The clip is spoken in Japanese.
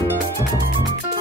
あっ!